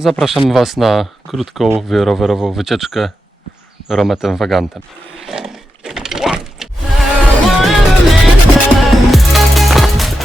Zapraszam Was na krótką rowerową wycieczkę Rometem Wagantem.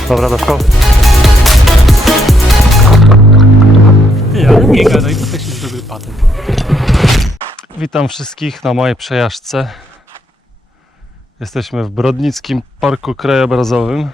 Dobra, Dawko. Ale nie gadaj, to też jest dobry patent. Witam wszystkich na mojej przejażdżce. Jesteśmy w Brodnickim Parku Krajobrazowym.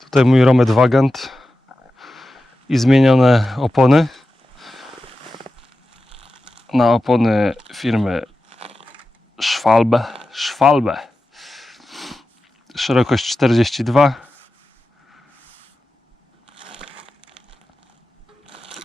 Tutaj mój Romet Wagant i zmienione opony na opony firmy Schwalbe. Schwalbe. Szerokość 42.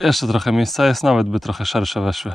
Jeszcze trochę miejsca jest, nawet by trochę szersze weszły.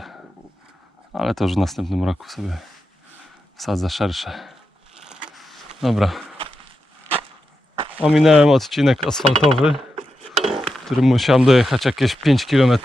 Ale to już w następnym roku sobie wsadzę szersze. Dobra. Ominąłem odcinek asfaltowy, którym musiałem dojechać jakieś 5 km.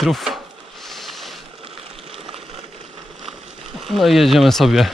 No i jedziemy sobie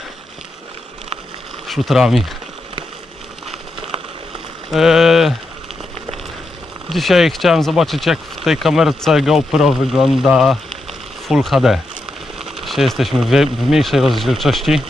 szutrami. Eee, Dzisiaj chciałem zobaczyć jak w tej kamerce GoPro wygląda Full HD. Dzisiaj jesteśmy w, mniejszej rozdzielczości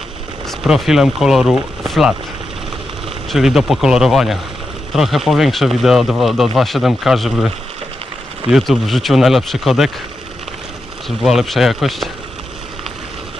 z profilem koloru flat, czyli do pokolorowania. Trochę powiększe wideo do, do 2.7K, żeby YouTube wrzucił najlepszy kodek, żeby była lepsza jakość.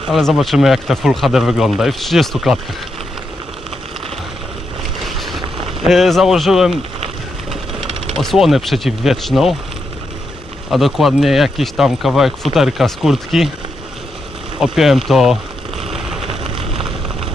Ale zobaczymy jak te Full HD wygląda i w 30 klatkach. Yy, założyłem osłonę przeciwwietrzną, a dokładnie jakiś tam kawałek futerka z kurtki. Opiąłem to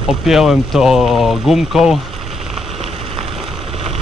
opiąłem to gumką.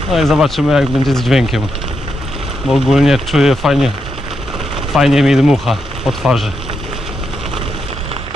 No i zobaczymy jak będzie z dźwiękiem. Bo ogólnie czuję fajnie fajnie mi dmucha po twarzy.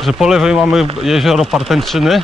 Że po lewej mamy jezioro Partęczyny.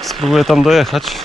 Spróbuję tam dojechać.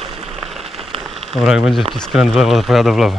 Dobra, jak będzie jakiś skręt w lewo, to pojadę w lewo.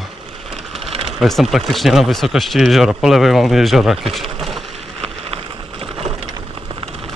Bo jestem praktycznie na wysokości jeziora. Po lewej mamy jezioro jakieś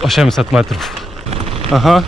800 metrów. Aha.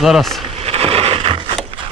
Zaraz.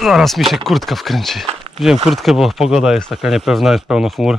Zaraz mi się kurtka wkręci. Wziąłem kurtkę, bo pogoda jest taka niepewna, jest pełno chmur.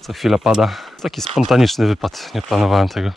Co chwila pada. Taki spontaniczny wypad. Nie planowałem tego.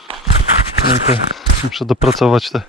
Te, muszę dopracować te,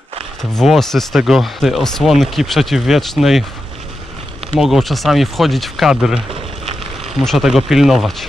te włosy z tego, tej osłonki przeciwwiecznej mogą czasami wchodzić w kadr. Muszę tego pilnować.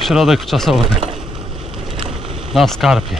Środek wczasowy. Na skarpie.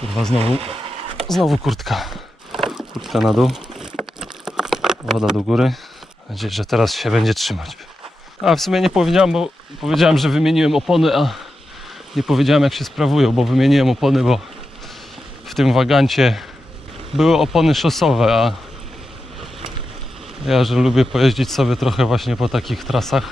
Kurwa, znowu, znowu kurtka. Kurtka na dół. Woda do góry. Nadzieję, że teraz się będzie trzymać. A w sumie nie powiedziałem, bo powiedziałem, że wymieniłem opony, a nie powiedziałem jak się sprawują, bo wymieniłem opony, bo w tym wagancie były opony szosowe, a ja, że lubię pojeździć sobie trochę właśnie po takich trasach.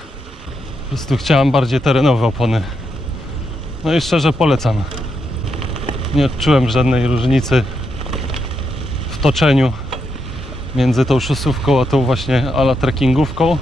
Po prostu chciałem bardziej terenowe opony. No i szczerze polecam. Nie odczułem żadnej różnicy w toczeniu między tą szosówką a tą właśnie ala trekkingówką.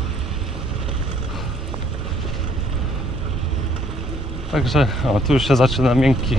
Także o, tu już się zaczyna miękki,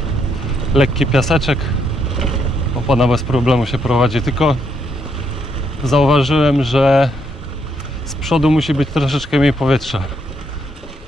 lekki piaseczek. Opona bez problemu się prowadzi, tylko zauważyłem, że z przodu musi być troszeczkę mniej powietrza.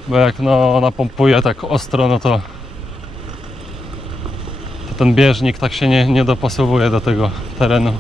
Bo jak no, ona pompuje tak ostro, no to, to ten bieżnik tak się nie, nie dopasowuje do tego terenu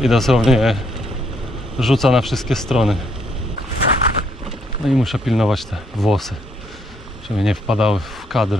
i dosłownie rzuca na wszystkie strony. No i muszę pilnować te włosy, żeby nie wpadały w kadr.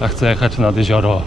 Ja chcę jechać nad jezioro.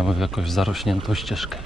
Wjeżdżamy w jakąś zarośniętą ścieżkę.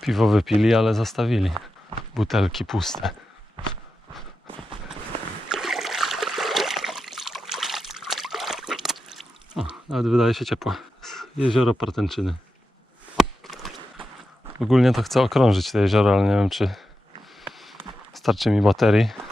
Piwo wypili, ale zostawili. Butelki puste. O, nawet wydaje się ciepła. Jezioro Partęczyny. Ogólnie to chcę okrążyć te jezioro, ale nie wiem czy starczy mi baterii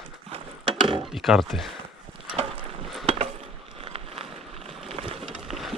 i karty.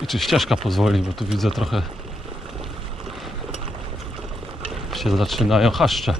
I czy ścieżka pozwoli, bo tu widzę trochę się zaczynają chaszcze.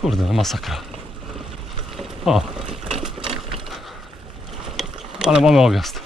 Kurde, masakra. O. Ale mamy objazd.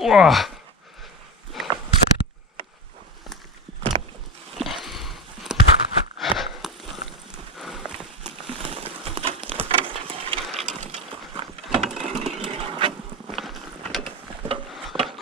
Ła.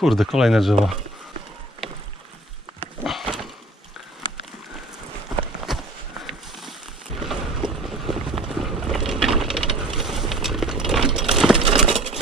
Kurde, kolejne drzewo.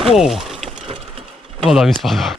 Wow. Woda mi spadła.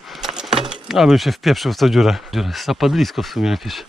Abym się wpieprzył w tą dziurę. Dziura jest zapadlisko w sumie jakieś.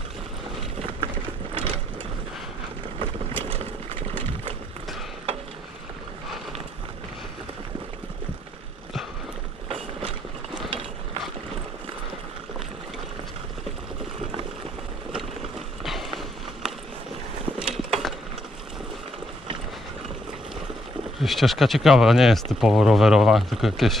Ścieżka ciekawa, nie jest typowo rowerowa, tylko jakieś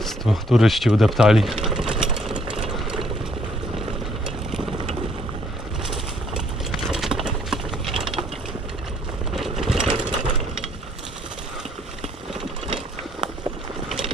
stu, turyści udeptali.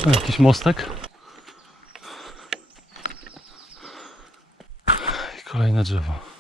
Tu Jakiś mostek. I kolejne drzewo.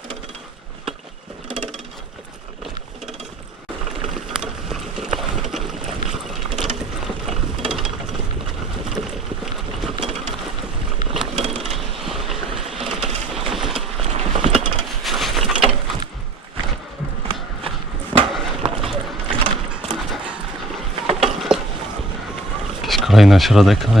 Kolejny ośrodek, ale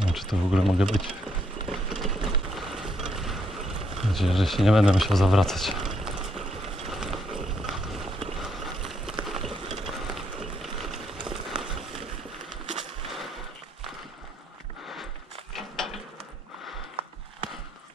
nie wiem, czy to w ogóle mogę być. Mam nadzieję, że się nie będę musiał zawracać.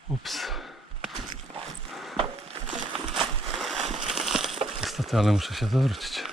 Ups. Niestety, ale muszę się zawrócić.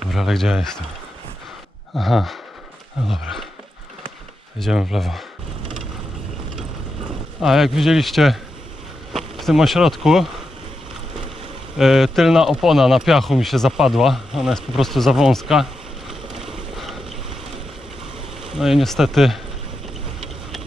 Dobra, ale gdzie ja jestem? Aha, no dobra. Jedziemy w lewo. A jak widzieliście w tym ośrodku, yy, tylna opona na piachu mi się zapadła. Ona jest po prostu za wąska. No i niestety,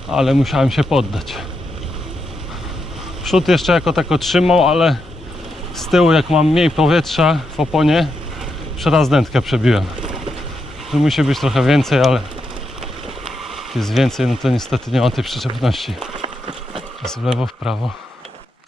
ale musiałem się poddać. Przód jeszcze jako tako trzymał, ale z tyłu jak mam mniej powietrza w oponie, Przeraz dętkę przebiłem. Że musi być trochę więcej, ale jest więcej, no to niestety nie ma tej przyczepności. Teraz w lewo, w prawo.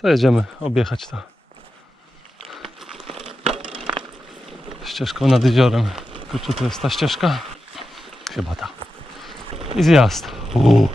To jedziemy objechać to. Ścieżką nad jeziorem. Czy to jest ta ścieżka? Chyba ta. I zjazd. Uuu.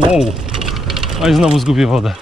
Wow. No i znowu zgubię wodę.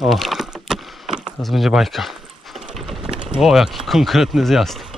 O, teraz będzie bajka. O, jaki konkretny zjazd.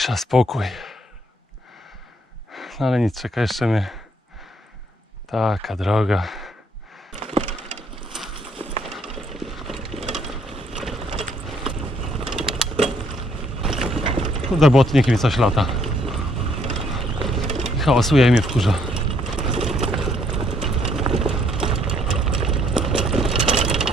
Cisza, spokój. No ale nic, czeka jeszcze mnie taka droga. Kurde, błotnik mi coś lata. Hałasuje i mnie wkurza.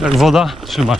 Jak woda, trzyma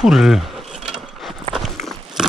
Kurry.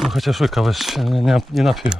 No chociaż łyka weź się nie, nie, nie napił.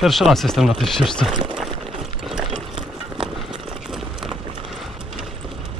Pierwszy raz jestem na tej ścieżce.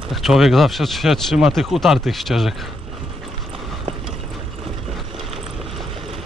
Tak człowiek zawsze się trzyma tych utartych ścieżek.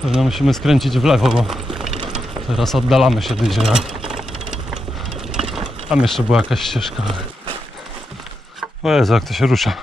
Pewno musimy skręcić w lewo, bo teraz oddalamy się do jeziora. Tam jeszcze była jakaś ścieżka. O Jezu, jak to się rusza.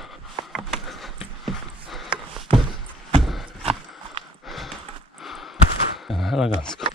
Elegancko.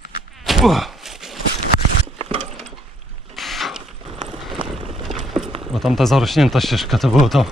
Bo tamta zarośnięta ścieżka to było to.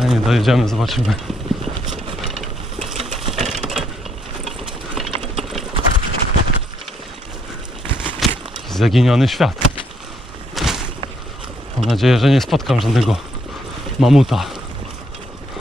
A nie dojedziemy, zobaczymy. Zaginiony świat. Nadzieję, że nie spotkam żadnego mamuta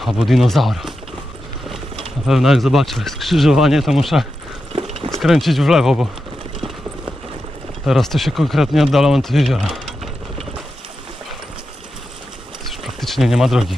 albo dinozaura. Na pewno jak zobaczę skrzyżowanie, to muszę skręcić w lewo, bo teraz to się konkretnie oddalam od jeziora. Już praktycznie nie ma drogi.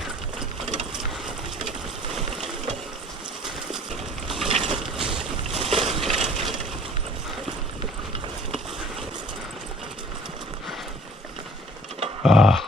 Ach.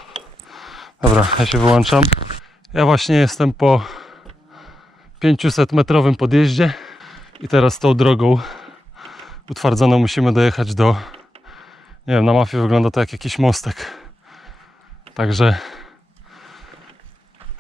Dobra, ja się wyłączam. Ja właśnie jestem po 500 metrowym podjeździe i teraz tą drogą utwardzoną musimy dojechać do nie wiem, na mapie wygląda to jak jakiś mostek. Także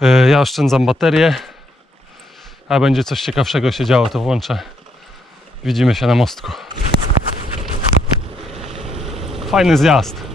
yy, ja oszczędzam baterię, a będzie coś ciekawszego się działo, to włączę. Widzimy się na mostku. Fajny zjazd.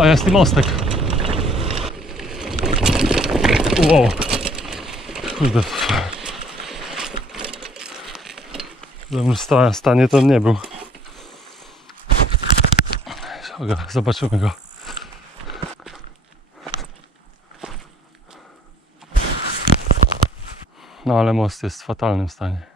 O, jest i mostek. Wow. Kurde. W stanie to nie był. Zobaczymy go. No ale most jest w fatalnym stanie.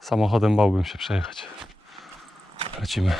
Samochodem bałbym się przejechać. Lecimy.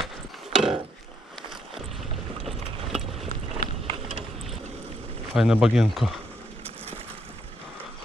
Fajne bagienko.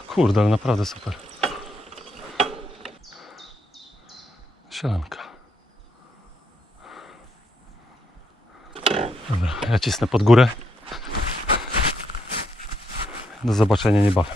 Kurde, ale naprawdę super. Sielanka. Dobra, ja cisnę pod górę. Do zobaczenia niebawem.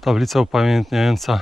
Tablica upamiętniająca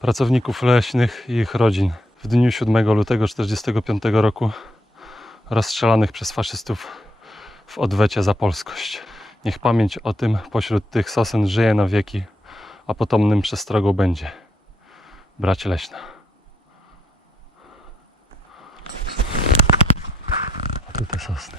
pracowników leśnych i ich rodzin w dniu 7 lutego 1945 roku rozstrzelanych przez faszystów w odwecie za polskość. Niech pamięć o tym pośród tych sosen żyje na wieki, a potomnym przestrogą będzie. Bracie Leśna. A tu te sosny.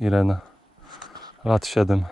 Irena, lat 7.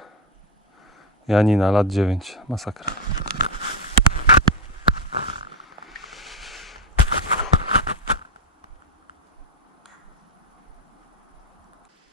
Janina, lat 9. Masakra.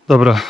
Dobra,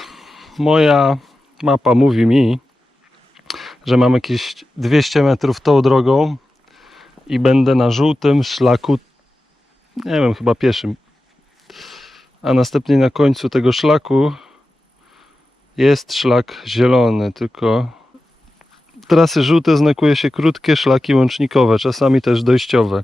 moja mapa mówi mi, że mam jakieś 200 metrów tą drogą i będę na żółtym szlaku, nie wiem, chyba pieszym. A następnie na końcu tego szlaku jest szlak zielony, tylko trasy żółte znakuje się krótkie szlaki łącznikowe, czasami też dojściowe.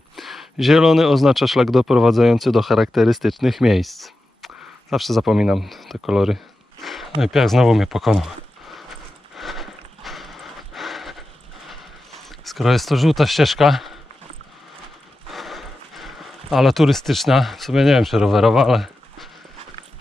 Zielony oznacza szlak doprowadzający do charakterystycznych miejsc. Zawsze zapominam te kolory. No i piach znowu mnie pokonał. Skoro jest to żółta ścieżka, ale turystyczna, w sumie nie wiem czy rowerowa, ale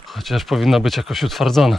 chociaż powinna być jakoś utwardzona.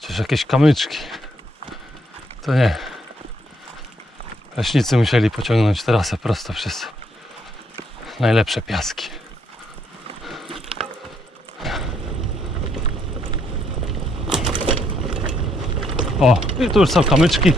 Chociaż jakieś kamyczki. To nie. Leśnicy musieli pociągnąć trasę prosto przez najlepsze piaski. O, i tu już są kamyczki.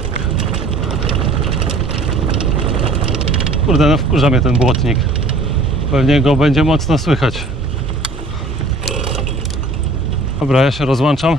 Kurde, no wkurza mnie ten błotnik. Pewnie go będzie mocno słychać. Dobra, ja się rozłączam.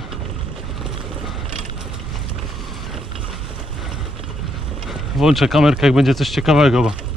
Włączę kamerkę, jak będzie coś ciekawego, bo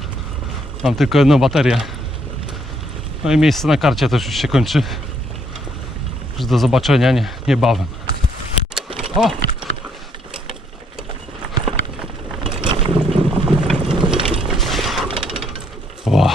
mam tylko jedną baterię. No i miejsce na karcie też już się kończy. Już do zobaczenia nie, niebawem. O! Wow.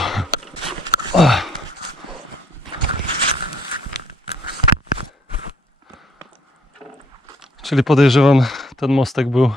Czyli podejrzewam, ten mostek był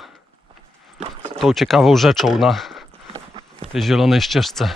tą ciekawą rzeczą na tej zielonej ścieżce.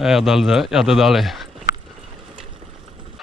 Ja jadę, jadę dalej.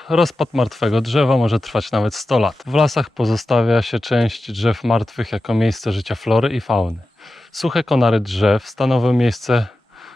Rozpad martwego drzewa może trwać nawet 100 lat. W lasach pozostawia się część drzew martwych jako miejsce życia flory i fauny. Suche konary drzew stanowią miejsce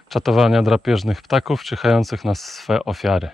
czatowania drapieżnych ptaków czyhających na swe ofiary.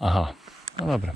Aha, no dobra.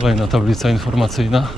Kolejna tablica informacyjna.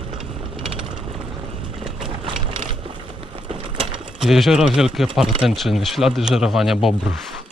Jezioro Wielkie Partęczyny, ślady żerowania bobrów.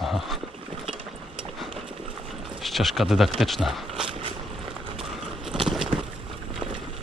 Aha. Ścieżka dydaktyczna.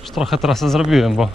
Już trochę trasę zrobiłem, bo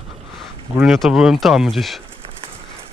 ogólnie to byłem tam gdzieś.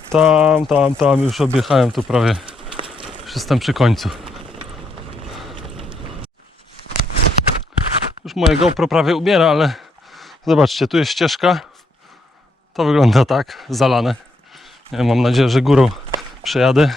Tam, tam, tam już objechałem tu prawie. Już jestem przy końcu. Już moje GoPro prawie ubiera, ale zobaczcie, tu jest ścieżka. To wygląda tak, zalane. Wiem, mam nadzieję, że górą przejadę.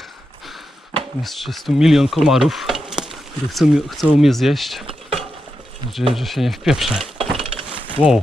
Jest, jest tu milion komarów, które chcą, chcą mnie zjeść. Mam nadzieję, że się nie wpieprzę. Wow.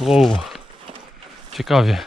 Wow. Ciekawie.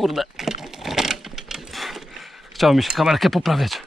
Kurde. Chciało mi się kamerkę poprawiać.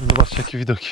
Zobaczcie jakie widoki.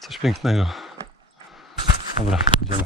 Coś pięknego. Dobra, idziemy.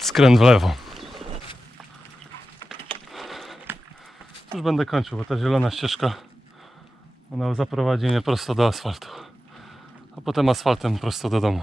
Skręt w lewo. Będę kończył, bo ta zielona ścieżka ona zaprowadzi mnie prosto do asfaltu. A potem asfaltem prosto do domu.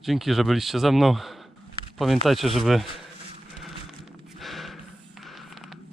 Dzięki, że byliście ze mną. Pamiętajcie, żeby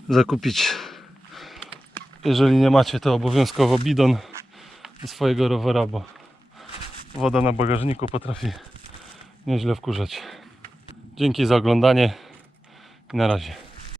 zakupić, jeżeli nie macie, to obowiązkowo bidon do swojego rowera, bo woda na bagażniku potrafi nieźle wkurzać. Dzięki za oglądanie i na razie.